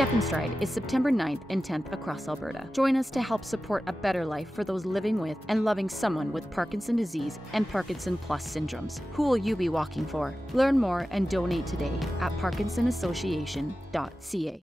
Step 'n Stride is September 9th and 10th across Alberta. Join us to help support a better life for those living with and loving someone with Parkinson disease and Parkinson Plus syndromes. Who will you be walking for? Learn more and donate today at parkinsonassociation.ca.